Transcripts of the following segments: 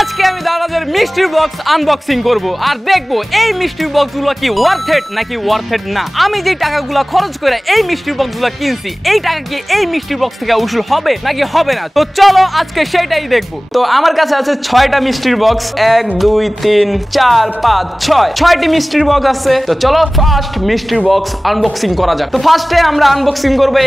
আজকে আমি দাদাদের মিষ্টির বক্স আনবক্সিং করব। আর দেখব, এই মিষ্টির বক্সগুলো কি ওয়ার্থেড নাকি ওয়ার্থেড না? আমি যে টাকাগুলো খরচ করে এই মিষ্টির বক্সগুলো কিনছি, এই টাকা কি এই মিষ্টির বক্স থেকে উসুল হবে নাকি হবে না? তো চলো আজকে সেটাই দেখব। তো আমার কাছে আছে ছয়টা মিষ্টির বক্স এক, দুই, তিন, চার, পাঁচ, ছয়। ছয়টি মিষ্টির বক্স আছে। তো চলো ফার্স্ট মিষ্টির বক্স আনবক্সিং করা যাক। তো ফার্স্টে আমরা আনবক্সিং করব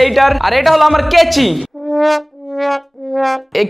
এইটার, আর এটা হলো আমার কেচি।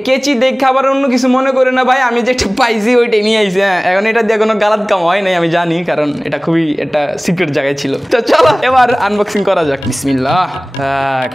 কেচি দেখে আবার অন্য কিছু মনে করে না ভাই, আমি যেটা পাইছি ওইটাই নিয়ে আইছি হ্যাঁ। এখন এটা দিয়ে কোনো গালাত কাম হয় নাই, আমি জানি, কারণ এটা খুবই একটা সিক্রেট জায়গায় ছিল। তো চলো, এবার আনবক্সিং করা যাক, বিসমিল্লাহ।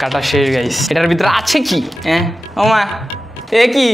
কাটা শেষ গাইস এটার ভিতরে আছে কি? হ্যাঁ ওমা। এ কি?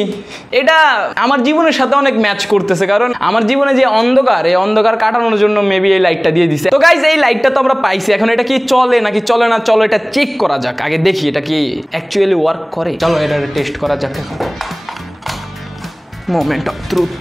এটা আমার জীবনের সাথে অনেক ম্যাচ করতেছে, কারণ আমার জীবনে যে অন্ধকার, এই অন্ধকার কাটানোর জন্য মেবি এই লাইটটা দিয়ে দিছে। তো গাইজ এই লাইটটা তো আমরা পাইছি, এখন এটা কি চলে নাকি চলে না, চলো এটা চেক করা যাক। আগে দেখি এটা কি অ্যাকচুয়ালি ওয়ার্ক করে। চলো এটা টেস্ট করা যাক এখন। মোমেন্ট অফ ট্রুথ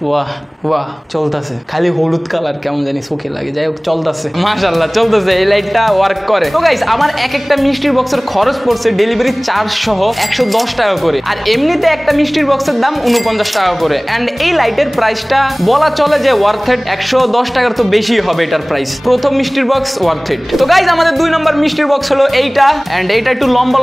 বাহ বাহ চলতেছে। খালি হলুদ কালার কেমন জানি চোখে লাগে। যাই হোক, চলতেছে। মাশাল্লাহ চলতেছে। এই লাইটটা ওয়ার্ক করে। তো গাইস আমার এক একটা মিষ্টির বক্সের খরচ পড়ছে ডেলিভারি চার্জ সহ একশো দশ টাকা করে। আর এমনিতে একটা মিষ্টির বক্সের দাম উনপঞ্চাশ টাকা করে। অ্যান্ড এই লাইটের প্রাইসটা বলা চলে যে ওয়ার্থেড একশো দশ টাকার তো বেশি হবে এটার প্রাইস প্রথম মিষ্টির বক্স ওয়ার্থেড তো গাইস আমাদের দুই নম্বর মিষ্টির বক্স হলো এইটা। অ্যান্ড এইটা একটু লম্বা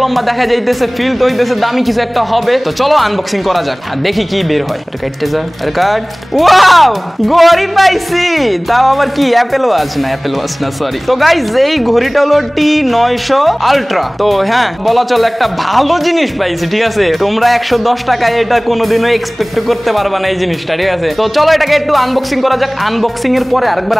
লম্বা দেখা যাইতেছে ফিল তো হইতেছে, দামি কিছু একটা হবে। তো চলো আনবক্সিং করা যাক। আর দেখি কি বের হয়। আরে কাটতে যা আরে কাট। ওয়াও ঘড়ি পাইছি! তাও আবার কি? অ্যাপেল ওয়াচ না অ্যাপেল ওয়াচ না সরি তো গাইজ এই ঘড়িটা হলো টি নয়শো আলট্রা তো হ্যাঁ বলা চলে একটা ভালো জিনিস পাইছি, ঠিক আছে? তোমরা একশো দশ টাকায় এটা কোনোদিনও এক্সপেক্ট করতে পারবা না এই জিনিসটা, ঠিক আছে? তো চলো এটাকে একটু আনবক্সিং করা যাক। আনবক্সিং এর পরে আরেকবার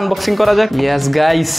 আনবক্সিং করা যাক। Yes guys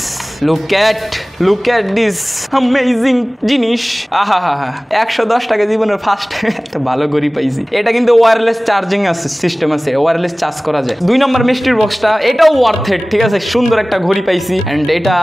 look at look at this amazing জিনিস। আহা হা হা একশো দশ টাকা জীবনের ফার্স্ট একটা ভালো ঘড়ি পাইছি। এটা কিন্তু ওয়্যারলেস চার্জিং আছে সিস্টেম আছে ওয়্যারলেস চার্জ করা যায়। দুই নম্বর মিষ্টির বক্সটা এটাও ওয়ার্থেড ঠিক আছে? সুন্দর একটা ঘড়ি পাইছি। অ্যান্ড এটা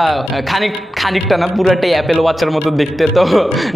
খানিক, খানিকটা না, পুরাটাই অ্যাপেল ওয়াচের মতো দেখতে। তো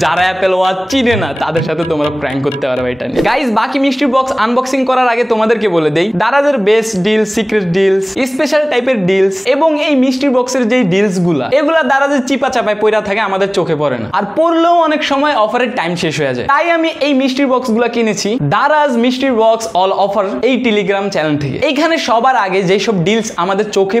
যারা অ্যাপেল ওয়াচ চিনে না, তাদের সাথে তোমরা প্র্যাঙ্ক করতে পারবে এটা নিয়ে। গাইজ বাকি মিষ্টির বক্স আনবক্সিং করার আগে তোমাদেরকে বলে দেই, দারাজের best deal secret deals special টাইপের ডিলস এবং এই মিষ্টির বক্সের যেই ডিলস গুলা এগুলা দারাজের চিপা চাপায় পয়রা থাকে, আমাদের চোখে পড়ে না। আর পড়লেও অনেক সময় অফারের টাইম শেষ হয়ে যায়। তাই আমি এই মিষ্টির বক্সগুলা কিনেছি, দারাজ মিষ্টির বক্স অল অফার এই টেলিগ্রাম চ্যানেল থেকে। এইখানে সবার আগে যেসব ডিলস আমাদের চোখে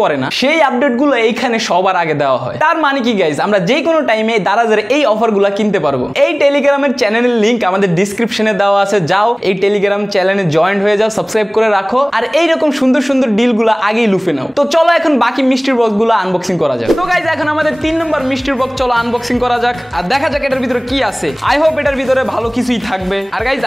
পড়ে না, সেই আপডেটগুলো এইখানে সবার আগে দেওয়া হয়। তার মানে কি গাইজ আমরা যে কোনো টাইমে দারাজের এই অফারগুলা কিনতে পারব। এই টেলিগ্রামের চ্যানেলের লিংক আমাদের ডিসক্রিপশনে দেওয়া আছে। যাও, এই টেলিগ্রাম চ্যানেলে জয়েন্ট হয়ে যাও সাবস্ক্রাইব করে রাখো। আর এইরকম সুন্দর সুন্দর ডিলগুলো আগেই লুফে নাও। তো চলো এখন বাকি মিষ্টির বক্সগুলো আনবক্সিং করা যাক। তো গাইজ এখন আমাদের তিন নম্বর মিষ্টির বক্স চলো আনবক্সিং করা যাক। আর দেখা যাক এটার ভিতরে কি আছে। আই হোপ এটার ভিতরে ভালো কিছুই থাকবে। আর গাইজ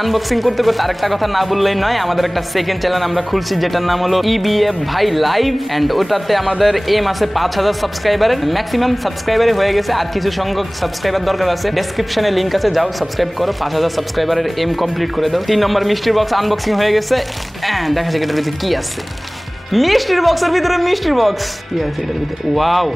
আনবক্সিং করতে করতে আরেকটা কথা না বললেই নয়, আমাদের একটা সেকেন্ড চ্যানেল আমরা খুলছি, যেটার নাম হলো ইবিএফ ভাই লাইভ এন্ড ওটাতে আমাদের এম আছে পাঁচ হাজার সাবস্ক্রাইবারের ম্যাক্সিমাম সাবস্ক্রাইবারই হয়ে গেছে, আর কিছু সংখ্যক সাবস্ক্রাইবার দরকার আছে। ডেসক্রিপশনে লিঙ্ক আছে, যাও সাবস্ক্রাইব করো, পাঁচ হাজার সাবস্ক্রাইবারের এম কমপ্লিট করে দাও। তিন নম্বর মিষ্টির বক্স আনবক্সিং হয়ে গেছে দেখা যাক এটার ভিতরে কি আছে। মিষ্টির বক্সের ভিতরে মিষ্টির বক্স কি আছে এটার ভিতরে? ওয়াও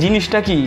জিনিসটা কি?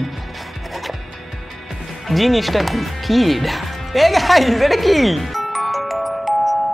জিনিসটা কি? কি এটা? গাইস কি?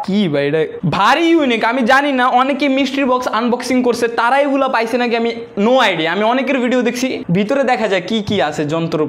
কি ভাই এটা? ভারী ইউনিক আমি জানি না, অনেকে মিষ্টির বক্স আনবক্সিং করছে তারা এগুলো পাইছে নাকি আমি নো আইডিয়া আমি অনেকের ভিডিও দেখছি। ভিতরে দেখা যায় কি কি আছে, যন্ত্র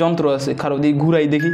যন্ত্র আছে খারাপ দিই ঘুরাই দেখি।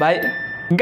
ভাই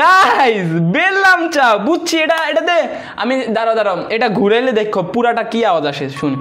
গাইজ বেললাম চা, বুঝছি, এটা এটা দে আমি, দাঁড়াও দাঁড়াও, এটা ঘুরাইলে দেখো, পুরাটা কি আওয়াজ আসে, শুনি।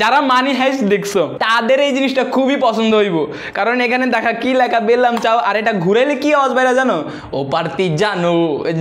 যারা মানি হাইস দেখছ, তাদের এই জিনিসটা খুবই পছন্দ হইব। কারণ এখানে দেখা কি লেখা, বেললাম, চাও। আর এটা ঘুরাইলে কি আওয়াজ বাইরে জানো? ও পার্তি জানো,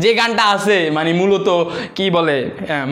যে গানটা আছে মানে মূলত কি বলে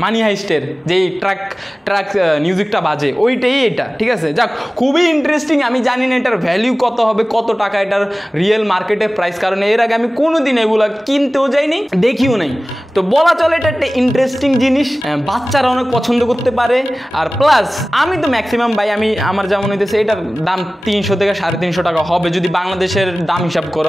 মানি হাইস্টের যেই ট্রাক ট্রাক মিউজিকটা বাজে, ওইটাই এটা, ঠিক আছে? যাক, খুবই ইন্টারেস্টিং আমি জানি না এটার ভ্যালিউ কত হবে, কত টাকা এটার রিয়েল মার্কেটে প্রাইস কারণ এর আগে আমি কোনোদিন এগুলো কিনতেও যাইনি, দেখিও নাই। তো বলা চলে এটা একটা ইন্টারেস্টিং জিনিস বাচ্চারা অনেক পছন্দ করতে পারে, আর প্লাস আমি তো ম্যাক্সিমাম ভাই আমি আমার যেমন হইতেছে এটার দাম তিনশো থেকে সাড়ে তিনশো টাকা হবে যদি বাংলাদেশের দাম হিসাব করো।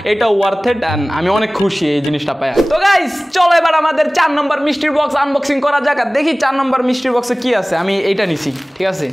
এটা ওয়ার্থ এট আমি অনেক খুশি এই জিনিসটা পাই তো গাইস চলো এবার আমাদের চার নম্বর মিষ্টির বক্স আনবক্সিং করা যাক দেখি চার নম্বর মিষ্টির বক্সে কি আছে। আমি এটা নিছি ঠিক আছে?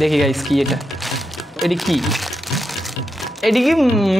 দেখি গাইস কি এটা? এটি কি? এটি কি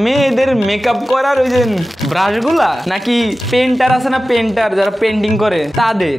মেয়েদের মেকআপ করার ওই যে ব্রাশগুলা নাকি পেন্টার আছে না পেন্টার যারা পেন্টিং করে? তাদের।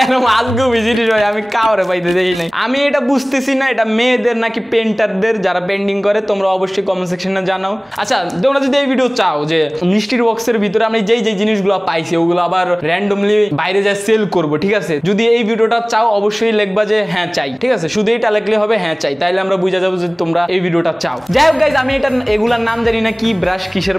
এরকম আজগু জিনিস হয়, আমি কাউরে পাইতে দেখি নাই। আমি এটা বুঝতেছি না, এটা মেয়েদের নাকি পেন্টারদের যারা পেন্টিং করে, তোমরা অবশ্যই কমেন্ট সেকশনে জানাও। আচ্ছা তোমরা যদি এই ভিডিও চাও যে মিষ্টির বক্সের ভিতরে আমি যেই যেই জিনিসগুলো পাইছি, ওগুলো আবার র্যান্ডমলি বাইরে যায় সেল করব, ঠিক আছে? যদি এই ভিডিওটা চাও, অবশ্যই লিখবা যে হ্যাঁ চাই, ঠিক আছে? শুধু এটা লিখলে হবে হ্যাঁ চাই, তাইলে আমরা বুঝে যাব যে তোমরা এই ভিডিওটা চাও। যাই হোক গাইজ আমি এটা এগুলার নাম জানি না কি ব্রাশ, কিসের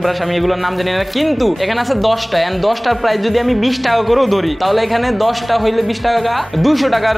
ব্রাশ, আমি এগুলোর নাম জানি না। কিন্তু এখানে আছে দশটা এন্ড দশটার প্রাইস যদি আমি বিশ টাকা করেও ধরি, তাহলে এখানে দশটা হইলে বিশ টাকা, দুইশো টাকার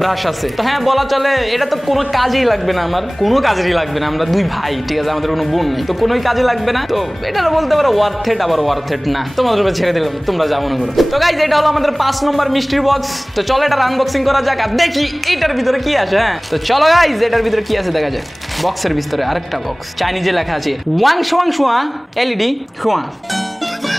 ব্রাশ আছে। তো হ্যাঁ বলা চলে, এটা তো কোনো কাজেই লাগবে না আমার। কোনো কাজেরই লাগবে না, আমরা দুই ভাই, ঠিক আছে, আমাদের কোনো বোন নেই। তো কোনোই কাজে লাগবে না। তো এটা বলতে পারো ওয়ার্থ এট আবার ওয়ার্থ এট না। তোমাদের উপর ছেড়ে দিলাম, তোমরা যা মনে করো। তো গাইজ এটা হলো আমাদের পাঁচ নম্বর মিষ্টির বক্স তো চলো এটা আনবক্সিং করা যাক, আর দেখি এটার ভিতরে কি আছে হ্যাঁ। তো চলো গাইজ এটার ভিতরে কি আছে, দেখা যায় বক্সের ভিতরে আরেকটা বক্স চাইনিজে লেখা আছে ওয়াং সোয়াং সোয়া এলইডি সোয়া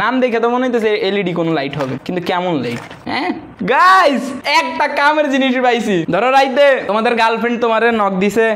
নাম দেখে তো মনে হইতেছে এলইডি কোনো লাইট হবে, কিন্তু কেমন লাইট হ্যাঁ? গাইস একটা কামের জিনিস পাইছি। ধরো রাইতে তোমাদের গার্লফ্রেন্ড তোমারে নক দিছে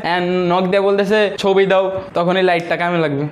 নক দিয়ে বলতেছে, ছবি দাও তখন এই লাইটটা কামে লাগবে।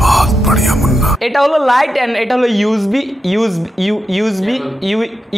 बहुत बढ़िया মুন্না এটা হলো লাইট এন্ড এটা হলো ইউএসবি ইউএসবি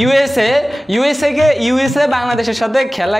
ইউএসএ ইউএসএ কে ইউএসএ বাংলাদেশের সাথে খেলা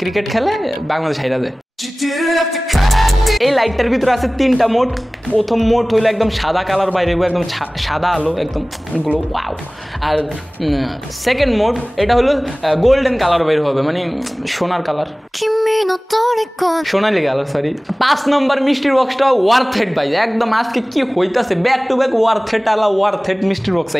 ক্রিকেট খেলে বাংলাদেশ হাইরা যায় এই লাইটটার ভিতরে আছে তিনটা মোট। প্রথম মোট হইল একদম সাদা কালার বাইরে একদম সাদা আলো একদম গ্লো ওয়াও আর সেকেন্ড মোড এটা হলো গোল্ডেন কালার বাইরে হবে মানে সোনার কালার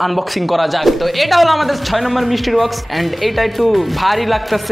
আনবক্সিং করা যাক। তো এটা হলো আমাদের ছয় নম্বর মিষ্টির বক্স এটা একটু ভারী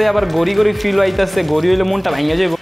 আবার গড়ি ফিল হইতেছে হইলে মনটা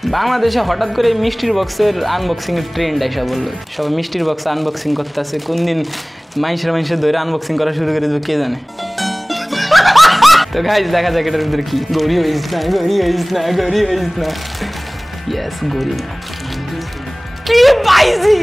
বাংলাদেশে হঠাৎ করে মিষ্টির বক্সের আনবক্সিং এর ট্রেন্ড আইসা বলল। সবাই মিষ্টির বক্স আনবক্সিং করতেছে। কোন দিন মানুষের মানুষের ধরে আনবক্সিং করা শুরু করে দেবে, কে জানে? তো গাইজ দেখা যাক এটার ভিতরে কি। গড়ি হইস না, গড়ি হইস না, গড়ি হইস না। ইয়েস গড়ি না। কি পাইছি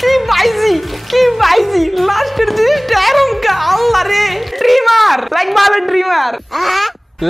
কি পাইছি কি পাইছি লাস্টের জিনিসটা এরমকা আল্লাহ রে। ট্রিমার লাইক ভালো ট্রিমার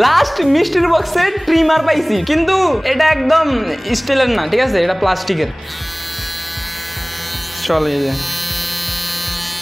লাস্ট মিষ্টির বক্সে ট্রিমার পাইছি, কিন্তু এটা একদম স্টিলের না, ঠিক আছে? এটা প্লাস্টিকের চলে এই যে।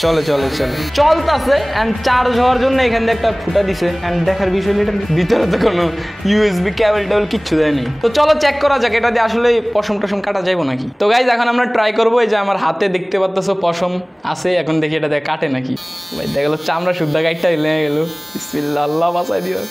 চলে চলে চলে। চলতাছে এন্ড চার্জ হওয়ার জন্য এখান দিয়ে একটা ফুটা দিছে। এন্ড দেখার বিষয় এটা ভিতরে তো কোনো ইউএসবি কেবল টেবল কিচ্ছু দেয় নেই। তো চলো চেক করা যাক, এটা দিয়ে আসলে পশম টশম কাটা যাইবো নাকি? তো গাইজ এখন আমরা ট্রাই করব, এই যে আমার হাতে দেখতে পারতেছো পশম আছে, এখন দেখি এটা দিয়ে কাটে নাকি। ভাই, দেখা চামড়া শুদ্ধা গাইটটা লেগে গেলো। বিসমিল্লাহ, আল্লাহ বাঁচাই দিও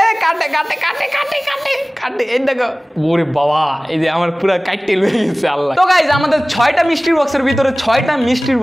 এ কাটে কাটে কাটে কাটে কাটে কাটে। এই দেখো। ওরে বাবা এই যে আমার পুরো লয়ে গেছে আল্লাহ। তো গাইজ আমাদের ছয়টা মিষ্টির বক্সের ভিতরে ছয়টা মিষ্টির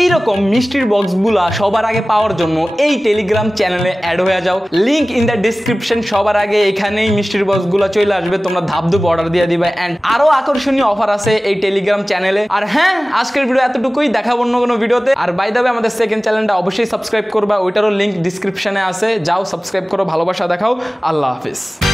এইরকম মিষ্টির বক্সগুলা সবার আগে পাওয়ার জন্য এই টেলিগ্রাম চ্যানেলে অ্যাড হয়ে যাও। লিংক ইন দ্য ডিসক্রিপশন সবার আগে এখানেই মিষ্টির বক্সগুলো চলে আসবে তোমরা ধাপধুপ অর্ডার দিয়ে দিবে। অ্যান্ড আরও আকর্ষণীয় অফার আছে এই টেলিগ্রাম চ্যানেলে আর হ্যাঁ আজকের ভিডিও এতটুকুই দেখাবো অন্য কোনো ভিডিওতে আর বাই দাবে আমাদের সেকেন্ড চ্যানেলটা অবশ্যই সাবস্ক্রাইব করবা ওইটারও লিংক ডিসক্রিপশনে আছে। যাও সাবস্ক্রাইব করো ভালোবাসা দেখাও। আল্লাহ হাফিজ।